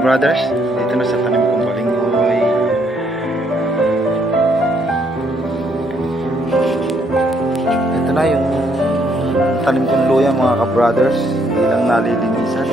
brothers, dito na sa tanim kong balinghoy. Ito na yung tanim kong luya mga ka-brothers. Hindi lang nalilinisan.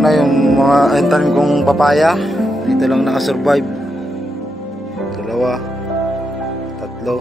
Na yung mga tanim kong papaya. Dito lang nakasurvive. Dalawa, tatlo,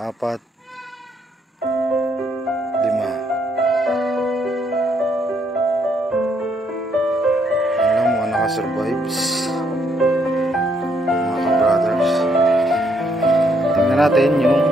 apat, lima. Yan lang mga nakasurvives. Mga ka-brothers. Tingnan natin yung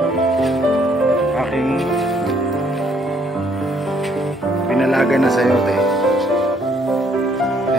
aking pinalaga na sayote.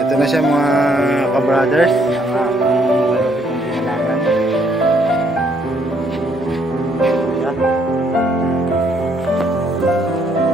Ito na siya mga ka-brothers.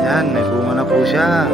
Yan. May bunga na po siya.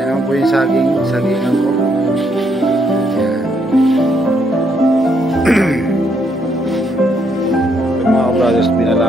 Ano, po yung saging, sagingan ko.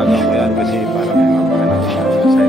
Binalagan ko yan kasi para may mapakanak siya sa.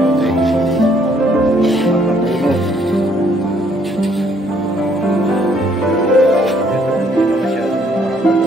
Ito, hindi na masyadong makakapag-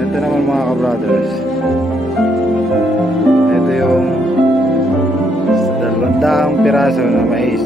Ito naman mga ka-brothers. Ito yung dalawang piraso na mais.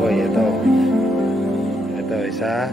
Boy. Ito. Ito, isa.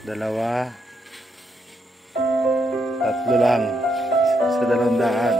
Dalawa. Tatlo lang. Sa dalawang daan.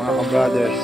Mga ka-brothers.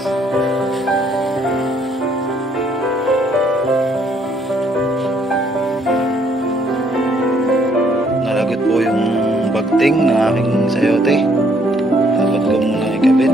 Nalagot po yung bagting ng aking sayote. Dapat ko muna ikabit.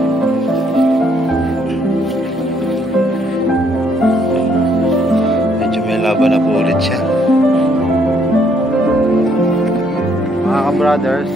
Medyo may laban na po ulit siya. Mga ka-brothers,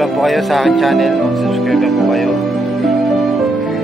lang po kayo sa aking channel, mag-subscribe na po kayo.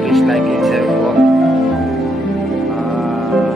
Please like and share po. Ah,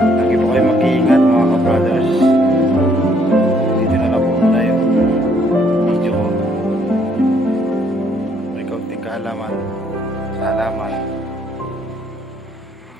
lagi po kayo mag-iingat mga ka-brothers. Dito na lang po muna yung video ko. May kaunting kaalaman sa.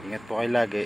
Ingat po kayo lagi.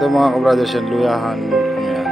Ito mga kabrothers yan, luyahan. Ano yan?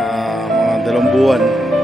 Ah, mga dalawang buwan.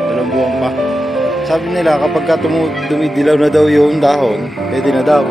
Dalawang buwan pa. Sabi nila kapag ka dumidilaw na daw yung dahon, pwede na daw.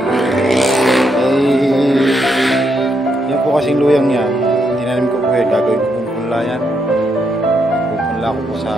Eh, yan po kasing luyang yan. Tinanim ko po yan. Gagawin ko pong punla yan. Pupunla ko po sa